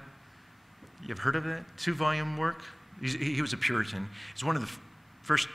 You've heard of it? Two volume work? He's, he was a Puritan. It's one of the first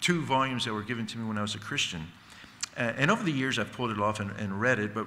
two volumes that were given to me when I was a Christian. Uh, and over the years, I've pulled it off and, and read it. But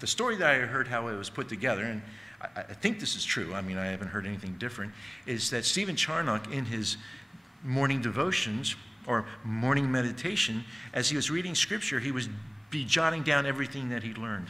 the story that I heard how it was put together, and I, I think this is true, I mean, I haven't heard anything different, is that Stephen Charnock, in his morning devotions or morning meditation, as he was reading scripture, he was be jotting down everything that he learned.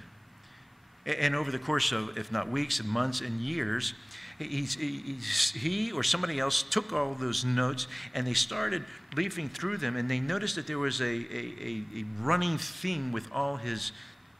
And over the course of, if not weeks and months and years, he's, he's, he or somebody else took all those notes and they started leafing through them and they noticed that there was a, a, a running theme with all his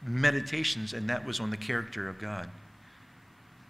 meditations, and that was on the character of God.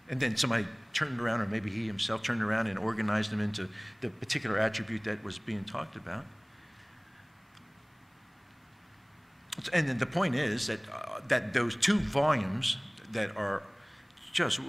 And then somebody turned around, or maybe he himself turned around and organized them into the particular attribute that was being talked about. And then the point is that, uh, that those two volumes that are just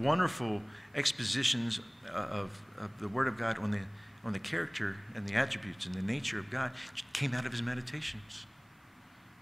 wonderful expositions of, of the Word of God on the, on the character and the attributes and the nature of God came out of his meditations.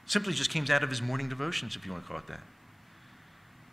Simply just came out of his morning devotions, if you want to call it that.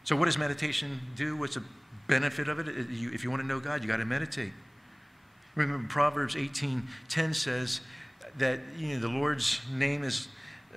So, what does meditation do? What's the benefit of it? If you want to know God, you got to meditate. Remember, Proverbs 18:10 says that you know the Lord's name is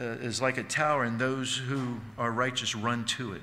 uh, is like a tower, and those who are righteous run to it.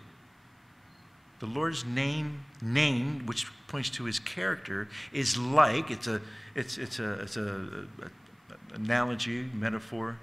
The Lord's name, name, which points to his character, is like, it's a, it's, it's a, it's a, a analogy, metaphor,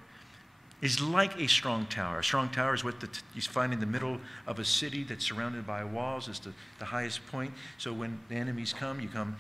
is like a strong tower. A strong tower is what the, you find in the middle of a city that's surrounded by walls. It's the, the highest point. So when the enemies come, you come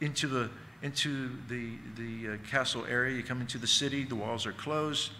into the, into the, the uh, castle area, you come into the city, the walls are closed,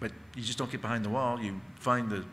but you just don't get behind the wall. You find the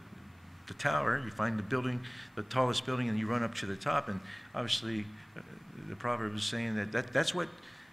the tower, you find the building, the tallest building, and you run up to the top. And obviously, uh, the proverb is saying that, that that's, what,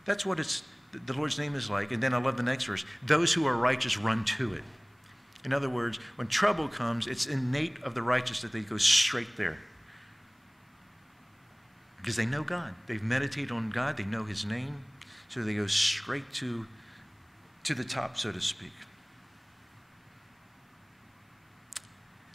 that's what it's, the Lord's name is like. And then I love the next verse those who are righteous run to it. In other words, when trouble comes, it's innate of the righteous that they go straight there. Because they know God. They've meditated on God, they know His name, so they go straight to, to the top, so to speak.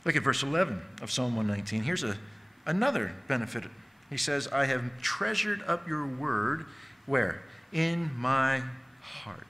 Look at verse 11 of Psalm 119. Here's a, another benefit. He says, I have treasured up your word, where? In my heart.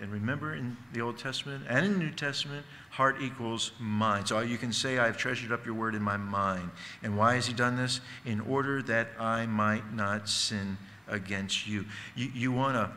And remember in the Old Testament and in the New Testament, heart equals mind. So you can say, I've treasured up your word in my mind. And why has he done this? In order that I might not sin against you. You, you want to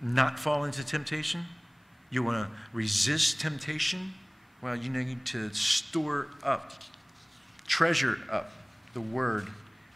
not fall into temptation? You want to resist temptation? Well, you need to store up, treasure up the word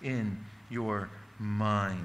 in your mind.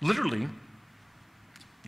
Literally,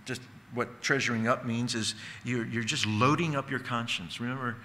just what treasuring up means is you're, you're just loading up your conscience. Remember,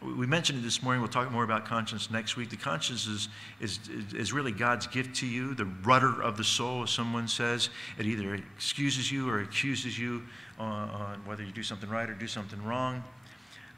we mentioned it this morning. We'll talk more about conscience next week. The conscience is, is, is really God's gift to you, the rudder of the soul, as someone says. It either excuses you or accuses you on, on whether you do something right or do something wrong.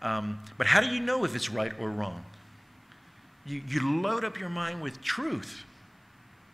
Um, but how do you know if it's right or wrong? You, you load up your mind with truth.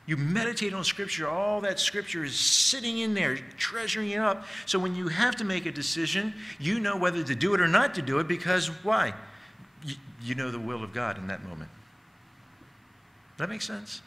You meditate on Scripture. All that Scripture is sitting in there, treasuring it up. So when you have to make a decision, you know whether to do it or not to do it because why? You, you know the will of God in that moment. That makes sense?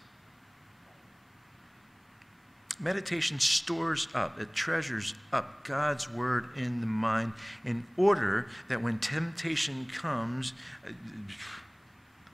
Meditation stores up, it treasures up God's word in the mind in order that when temptation comes, uh,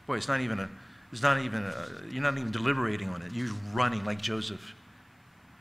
boy, it's not even a, it's not even a, you're not even deliberating on it. You're running like Joseph.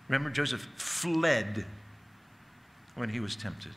Remember, Joseph fled when he was tempted.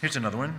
Here's another one.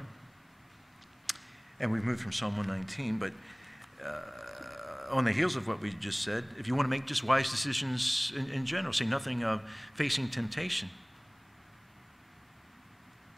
And we've moved from Psalm 119, but. Uh, on the heels of what we just said, if you want to make just wise decisions in, in general, say nothing of facing temptation.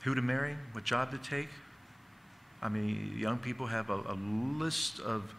Who to marry, what job to take. I mean, young people have a, a list of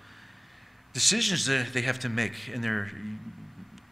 decisions that they have to make in their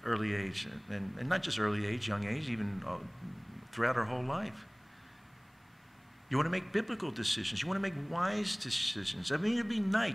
early age, and, and not just early age, young age, even uh, throughout our whole life. You want to make biblical decisions. You want to make wise decisions. I mean, it'd be nice,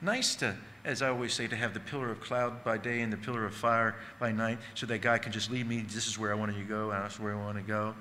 nice to, as I always say, to have the pillar of cloud by day and the pillar of fire by night so that God can just lead me. This is where I want to go, and that's where I want to go.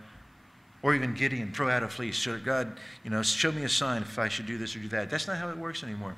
Or even Gideon, throw out a fleece. So God, you know, show me a sign if I should do this or do that. That's not how it works anymore.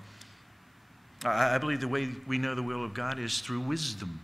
I, I believe the way we know the will of God is through wisdom.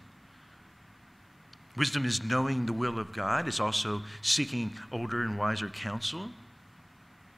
Wisdom is knowing the will of God, it's also seeking older and wiser counsel.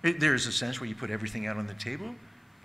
It, there is a sense where you put everything out on the table.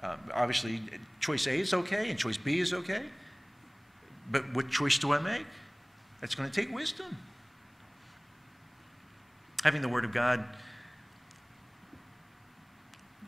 Uh, obviously, choice A is okay and choice B is okay. But what choice do I make? That's going to take wisdom. Having the Word of God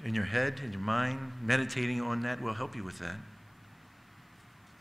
in your head, in your mind, meditating on that will help you with that.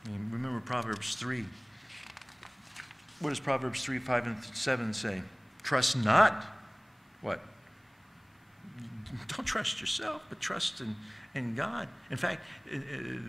Mean, remember Proverbs 3. What does Proverbs 3, 5, and 7 say? Trust not what? don't trust yourself, but trust in, in God. In fact, uh, uh,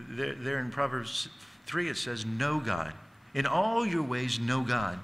there, there in Proverbs 3, it says, Know God. In all your ways, know God.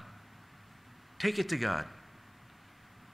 Take it to God.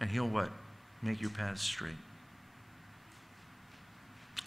And He'll what? Make your path straight.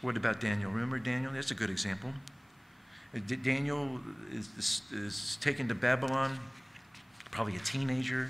What about Daniel? Remember Daniel? That's a good example. Uh, Daniel is, is, is taken to Babylon, probably a teenager.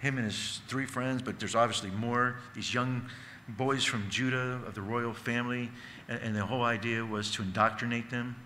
Him and his three friends, but there's obviously more. These young boys from Judah of the royal family, and, the whole idea was to indoctrinate them,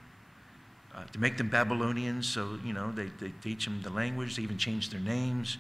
uh, to make them Babylonians. So, you know, they, they teach them the language, they even changed their names.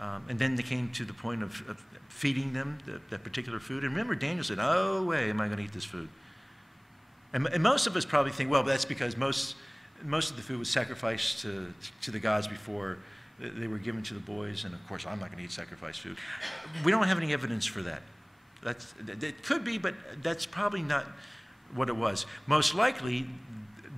Um, and then they came to the point of, of feeding them the, that particular food. And remember, Daniel said, Oh, way am I going to eat this food? And, and, most of us probably think, well, that's because most, most of the food was sacrificed to, to the gods before they were given to the boys. And of course, I'm not going to eat sacrificed food. We don't have any evidence for that. That's, it could be, but that's probably not what it was. Most likely,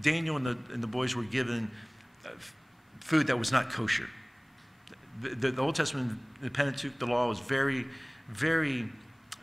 Daniel and the, and the boys were given uh, food that was not kosher. The, the, the, Old Testament, the Pentateuch, the law was very, very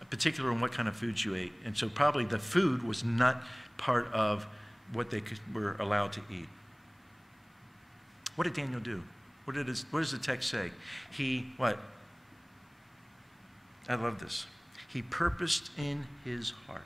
particular on what kind of foods you ate. And so probably the food was not part of what they could, were allowed to eat. What did Daniel do? What, did his, what does the text say? He, what? I love this he purposed in his heart.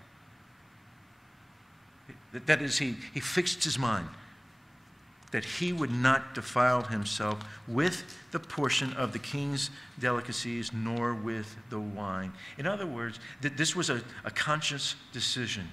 That is, he, he fixed his mind that he would not defile himself with the portion of the king's delicacies, nor with the wine. In other words, that this was a, a conscious decision.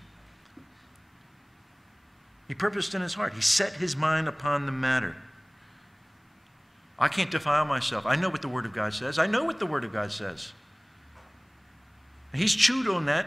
He purposed in his heart, he set his mind upon the matter. I can't defile myself. I know what the Word of God says. I know what the Word of God says. He's chewed on that,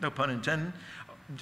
no pun intended,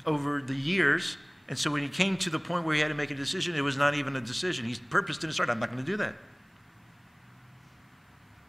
over the years. And so when he came to the point where he had to make a decision, it was not even a decision. He's purposed in his heart, I'm not going to do that.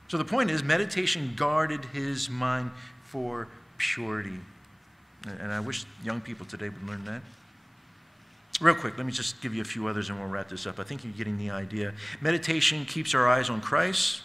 So the point is, meditation guarded his mind for purity. And I wish young people today would learn that. Real quick, let me just give you a few others and we'll wrap this up. I think you're getting the idea. Meditation keeps our eyes on Christ,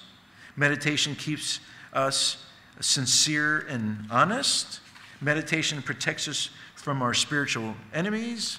meditation keeps us sincere and honest. Meditation protects us from our spiritual enemies.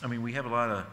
I mean, we have a lot of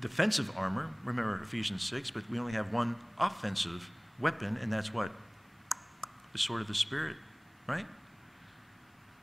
defensive armor. Remember Ephesians 6, but we only have one offensive weapon, and that's what? The sword of the Spirit, right?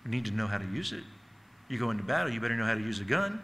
We need to know how to use it. You go into battle, you better know how to use a gun.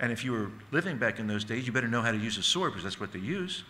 And if you were living back in those days, you better know how to use a sword because that's what they use.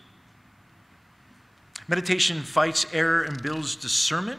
Meditation fights error and builds discernment.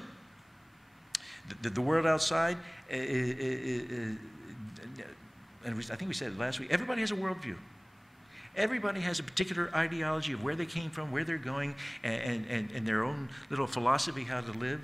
The, the, world outside, Eh, eh, eh, and I think we said it last week, everybody has a worldview. Everybody has a particular ideology of where they came from, where they're going, and, and, and their own little philosophy how to live.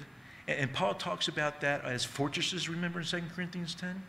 And, and Paul talks about that as fortresses, remember in 2 Corinthians 10?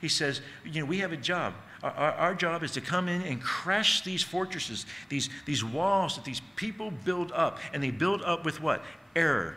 He says, you know, we have a job. Our, our, our, job is to come in and crash these fortresses, these, these walls that these people build up. And they build up with what? Error.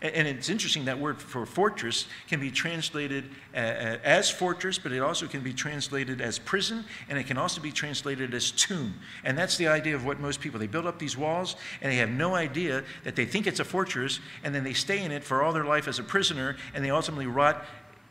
And, it's interesting that word for fortress can be translated as fortress, but it also can be translated as prison, and it can also be translated as tomb. And that's the idea of what most people, they build up these walls, and they have no idea that they think it's a fortress, and then they stay in it for all their life as a prisoner, and they ultimately rot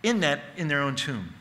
in that, in their own tomb.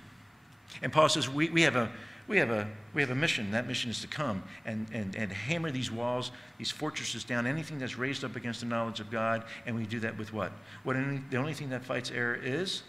And Paul says, we, we, have, a, we have a, we have a mission. That mission is to come and, and, and hammer these walls, these fortresses down, anything that's raised up against the knowledge of God. And we do that with what? what any, the only thing that fights error is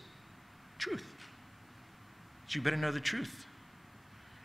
truth. So you better know the truth.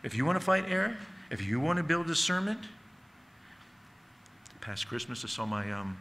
If you want to fight error, if you want to build discernment, past Christmas, I saw my um,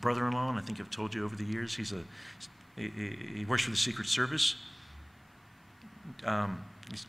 brother-in-law, and I think I've told you over the years, he's a, he, he works for the Secret Service. Um,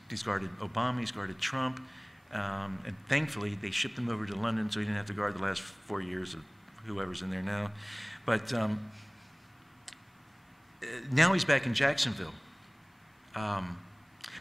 he's, guarded Obama, he's guarded Trump, um, and thankfully they shipped him over to London so he didn't have to guard the last four years of whoever's in there now. But um, now he's back in Jacksonville. Um,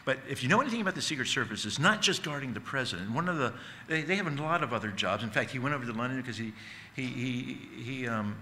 but if you know anything about the Secret Service, it's not just guarding the president. One of the, they, they have a lot of other jobs. In fact, he went over to London because he, he, he, he um,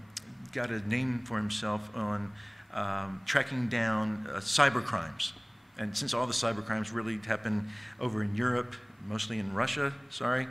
got a name for himself on um, tracking down uh, cyber crimes. And since all the cyber crimes really happen over in Europe, mostly in Russia, sorry,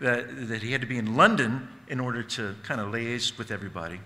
that, that he had to be in London in order to kind of liaise with everybody.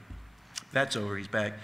That's over, he's back.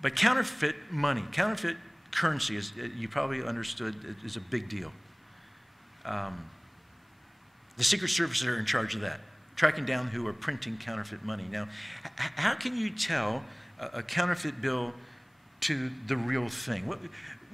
But counterfeit money, counterfeit currency, is, uh, you probably understood, is a big deal. Um, the Secret Service are in charge of that, tracking down who are printing counterfeit money. Now, how can you tell a, a counterfeit bill to the real thing? What,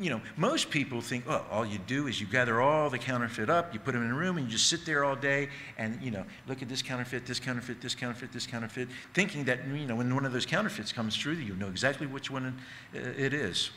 you know, most people think, well, all you do is you gather all the counterfeit up, you put them in a room, and you just sit there all day and, you know, look at this counterfeit, this counterfeit, this counterfeit, this counterfeit, thinking that, you know, when one of those counterfeits comes through, you know exactly which one it uh, is.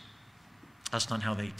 That's not how they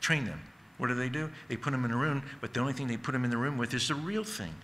train them. What do they do? They put them in a room, but the only thing they put them in the room with is the real thing.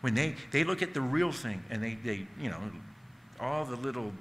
When they, they look at the real thing and they, they, you know, all the little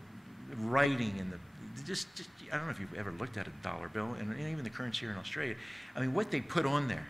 writing and the, just, just I don't know if you've ever looked at a dollar bill and, even the currency here in Australia. I mean, what they put on there,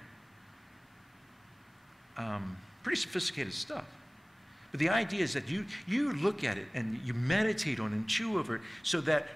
um, pretty sophisticated stuff. But the idea is that you, you look at it and you meditate on it and chew over it so that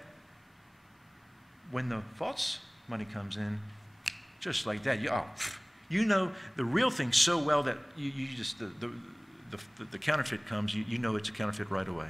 when the false money comes in, just like that, you, oh, you know the real thing so well that you, you just, the, the, the, the counterfeit comes, you, you know it's a counterfeit right away.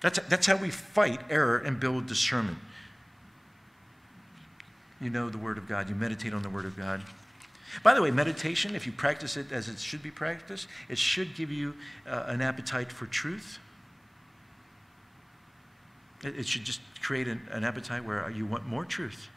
That's, that's how we fight error and build discernment. You know the Word of God, you meditate on the Word of God. By the way, meditation, if you practice it as it should be practiced, it should give you uh, an appetite for truth. It, it should just create an, an appetite where you want more truth.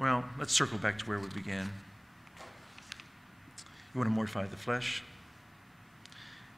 Well, let's circle back to where we began. You want to mortify the flesh.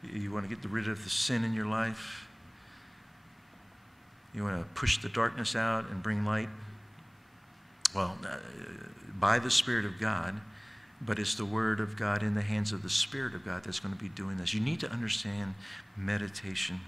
You want to get rid of the sin in your life. You want to push the darkness out and bring light. Well, uh, by the Spirit of God, but it's the Word of God in the hands of the Spirit of God that's going to be doing this. You need to understand meditation.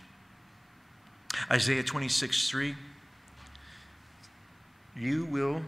Isaiah 26, 3. You will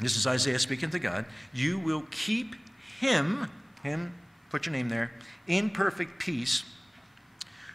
this is Isaiah speaking to God. You will keep him, him, put your name there, in perfect peace,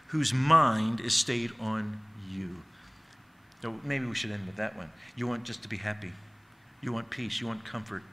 whose mind is stayed on you. So maybe we should end with that one. You want just to be happy. You want peace. You want comfort.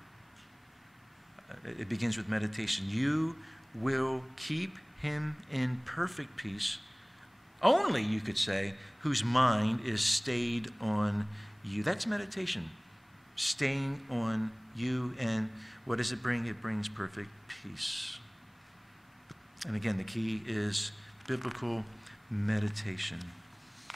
Uh, it begins with meditation. You will keep him in perfect peace. Only, you could say, whose mind is stayed on you. That's meditation staying on you. And what does it bring? It brings perfect peace. And again, the key is biblical meditation.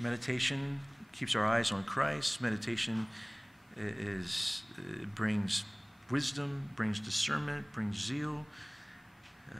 Meditation keeps our eyes on Christ. Meditation is, brings wisdom, brings discernment, brings zeal, uh,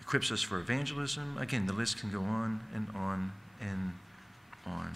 equips us for evangelism. Again, the list can go on and on and on.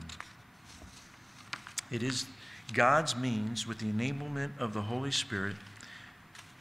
It is God's means, with the enablement of the Holy Spirit,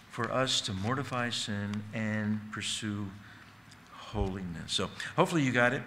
for us to mortify sin and pursue holiness. So, hopefully, you got it.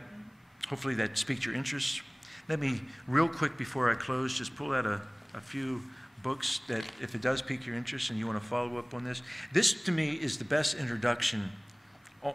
Hopefully, that speaks your interest. Let me, real quick before I close, just pull out a, a few books that, if it does pique your interest and you want to follow up on this, this to me is the best introduction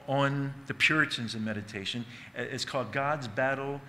on the Puritans in meditation. It's called God's Battle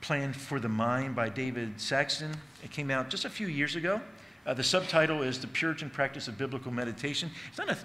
Plan for the Mind by David Saxton. It came out just a few years ago. Uh, the subtitle is The Puritan Practice of Biblical Meditation. It's not a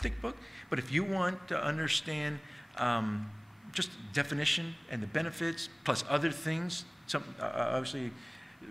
thick book, but if you want to understand um, just definition and the benefits, plus other things, some, uh, obviously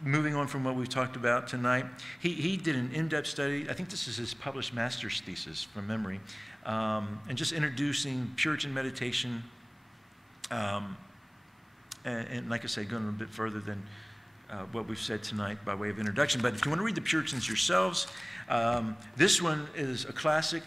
moving on from what we've talked about tonight, he, he did an in depth study. I think this is his published master's thesis from memory, um, and just introducing Puritan meditation. Um, and, and, like I said, going a little bit further than uh, what we've said tonight by way of introduction. But if you want to read the Puritans yourselves, um, this one is a classic.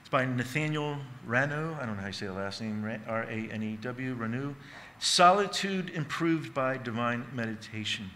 It's by Nathaniel Ranew. I don't know how you say the last name, R A N E W, Ranew. Solitude improved by divine meditation.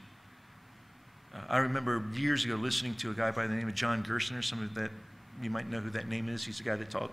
Uh, I remember years ago listening to a guy by the name of John Gerstner. Some of that, you might know who that name is. He's the guy that taught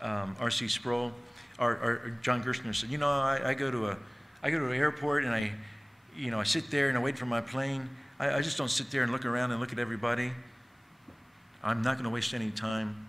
um, R.C. Sproul. Or, or, John Gerstner said, you know, I, I, go to a, I go to an airport and I, you know, I sit there and I wait for my plane. I, I just don't sit there and look around and look at everybody. I'm not going to waste any time.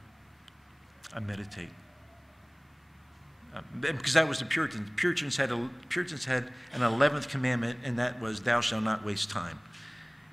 I meditate. Uh, because that was the Puritans. Puritans had, a, Puritans had an 11th commandment, and that was, Thou shalt not waste time.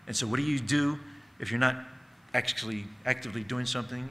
And so, what do you do if you're not actually actively doing something?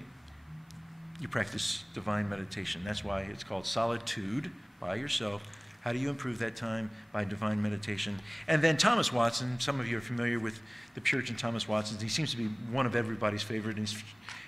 You practice divine meditation. That's why it's called solitude by yourself. How do you improve that time? By divine meditation. And then Thomas Watson, some of you are familiar with the Puritan Thomas Watson. He seems to be one of everybody's favorite. He's,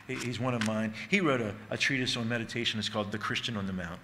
he's one of mine. He wrote a, a treatise on meditation. It's called The Christian on the Mount.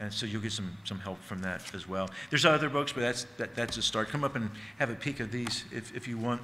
And so you'll get some, some help from that as well. There's other books, but that's, that, that's a start. Come up and have a peek of these if, if you want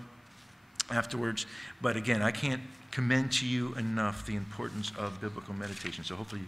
afterwards. But again, I can't commend to you enough the importance of biblical meditation. So hopefully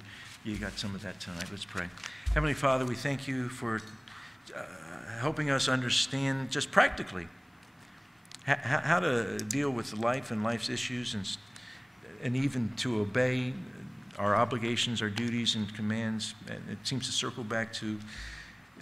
you got some of that tonight. Let's pray. Heavenly Father, we thank you for uh, helping us understand just practically how, how to deal with life and life's issues and, and even to obey our obligations, our duties, and commands. And it seems to circle back to.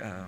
Uh,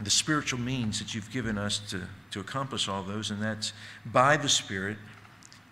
the spiritual means that you've given us to, to accomplish all those, and that's by the Spirit,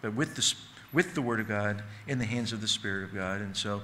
but with the, with the Word of God in the hands of the Spirit of God. And so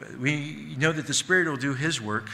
uh, we know that the Spirit will do His work,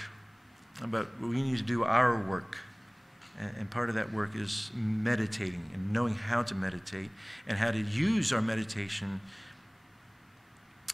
but we need to do our work. And part of that work is meditating and knowing how to meditate and how to use our meditation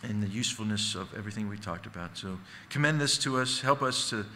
in the usefulness of everything we talked about. So commend this to us. Help us to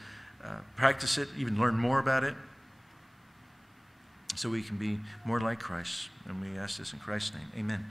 uh, practice it, even learn more about it, so we can be more like Christ. And we ask this in Christ's name. Amen.